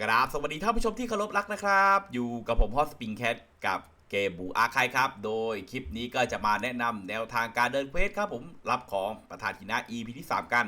กราบสวัสดีท่านผู้ชมที่เคารพรักนะครับ อยู่กับผมฮอสปิงแคทกับเกมบูอาคายครับ โดยคลิปนี้ก็จะมาแนะนำแนวทางการเดินเควสครับผมรับของประธานหินะ EP ที่ 3 กัน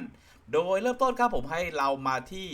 โดยเริ่มต้นครับผมให้เรามาที่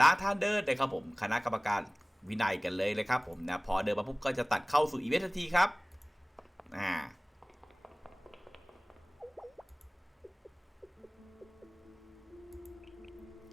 ร้านท่านเดินนะครับผมคณะกรรมการวินัยกันเลยเลยครับผมนะพอเดินมาปุ๊บก็จะตัดเข้าสู่อีเวนต์ทันทีครับอ่า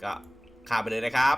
ก็ข้ามไปเลยนะครับ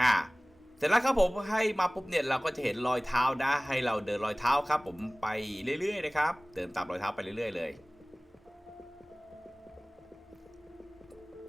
อ่าเสร็จแล้วครับผมให้มาปุ๊บเนี่ยเราก็จะเห็นรอยเท้านะ ให้เราเดินรอยเท้าครับ ผมไปเรื่อยๆนะครับ เดินตามรอยเท้าไปเรื่อยๆเลย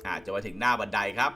อ่าจะมาถึงหน้าบันไดครับ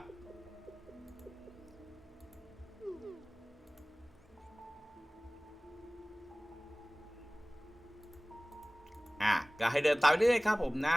อะก็ให้เดินตามเรื่อยๆครับ ผมนะ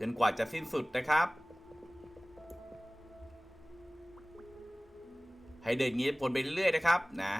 จนกว่าจะสิ้นสุดนะครับ ให้เดินงี้วนไปเรื่อยๆนะครับนะ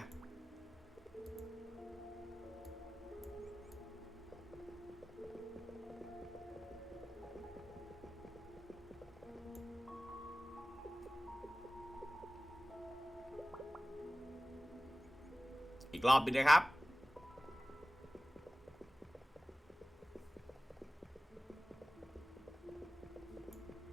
อีกรอบหนึงนะครับ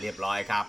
เรียบร้อยครับ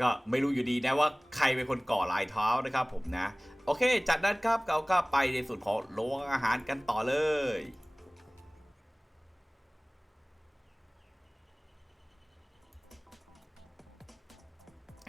ก็ไม่รู้อยู่ดีนะว่าใครเป็นคนก่อลายเท้านะครับผมนะ โอเค จากนั้นครับเราก็ไปในส่วนของโรงอาหารกันต่อเลย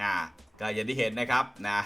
อ่าก็อย่างที่เห็นนะครับนะ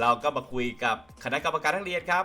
เราก็มาคุยกับคณะกรรมการนักเรียนครับ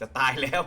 จะตายแล้ว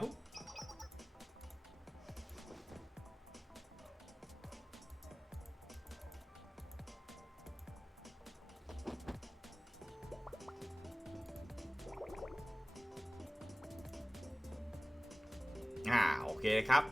อ่าโอเคครับ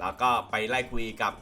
แล้วก็ไปไล่คุยกับ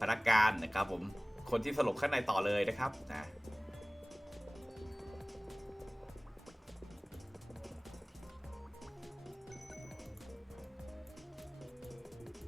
พนักงานนะครับผมคนที่สลบข้างในต่อเลยนะครับนะ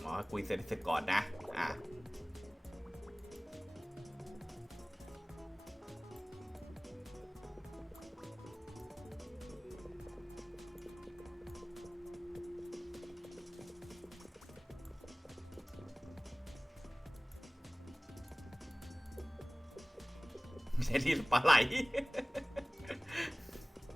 หมอคุยเสร็จเสร็จก่อนนะ อะ ไม่ใช่ที่ปลาไหล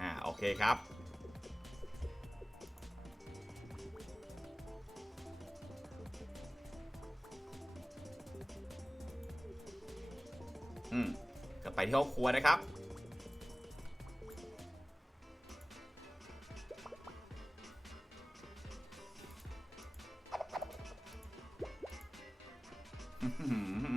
อ่า โอเคครับ อืมก็ไปที่ห้องครัวนะครับ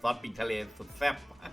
ซอสปิ่งทะเลสุดแซ่บอะ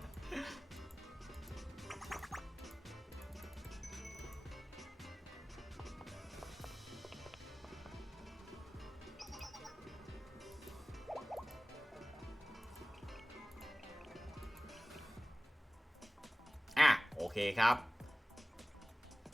โอเคครับ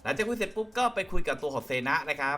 หลังจากคุยเสร็จปุ๊บก็ไปคุยกับตัวของเซนะนะครับ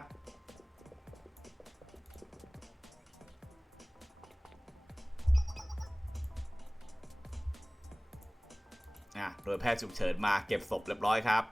อะโดยแพทย์ฉุกเฉินมาเก็บศพเรียบร้อยครับ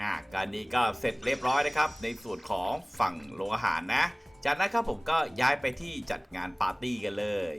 อะการนี้ก็เสร็จเรียบร้อยนะครับ ในส่วนของฝั่งโรงอาหารนะ จากนั้นครับผมก็ย้ายไปที่จัดงานปาร์ตี้กันเลย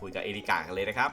คุยกับเอริกากันเลยนะครับ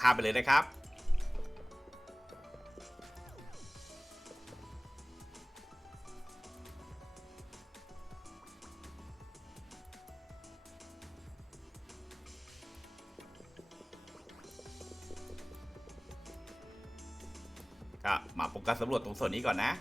ข้ามไปเลยนะครับ ก็มาโฟกัสสำรวจตรงส่วนนี้ก่อนนะ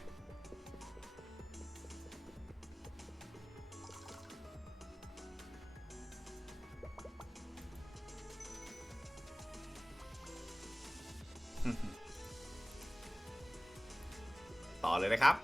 ต่อเลยนะครับ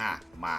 อะ มา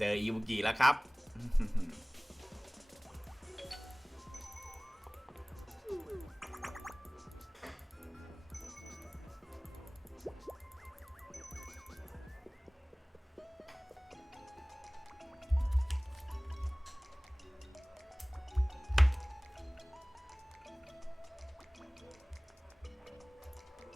เจออีวุกิแล้วครับ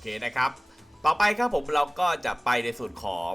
เคนะครับ ต่อไปครับผมเราก็จะไปในส่วนของ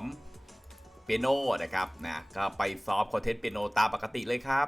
เปียโนนะครับนะก็ไปซ้อมคอนเทนต์เปียโนตามปกติเลยครับ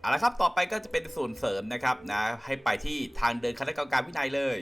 เอาละครับ ต่อไปก็จะเป็นส่วนเสริมนะครับนะให้ไปที่ทางเดินคณะกรรมการวินัยเลย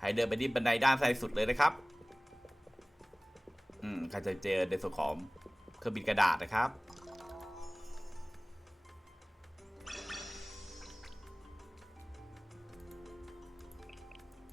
ให้เดินไปที่บันไดด้านซ้ายสุดเลยนะครับ อืมก็จะเจอในส่วนของเครื่องบินกระดาษนะครับ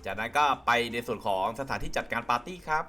จากนั้นก็ไปในส่วนของสถานที่จัดการปาร์ตี้ครับ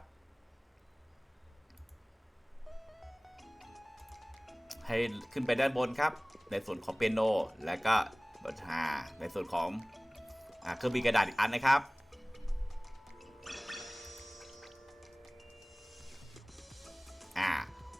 ให้ขึ้นไปด้านบนครับ ในส่วนของเปียโน และก็บนหาในส่วนของอาเครื่องบินกระดาษอีกอันนะครับอ่า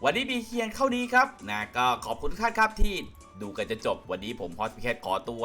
วันนี้มีเพียงเท่านี้ครับนะก็ขอบคุณทุกท่านครับที่ดูกันจนจบวันนี้ผมพอสพิเคทขอตัว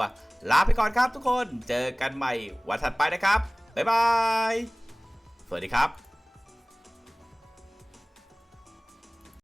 ลาไปก่อนครับทุกคนเจอกันใหม่วันถัดไปนะครับ บ๊ายบาย สวัสดีครับ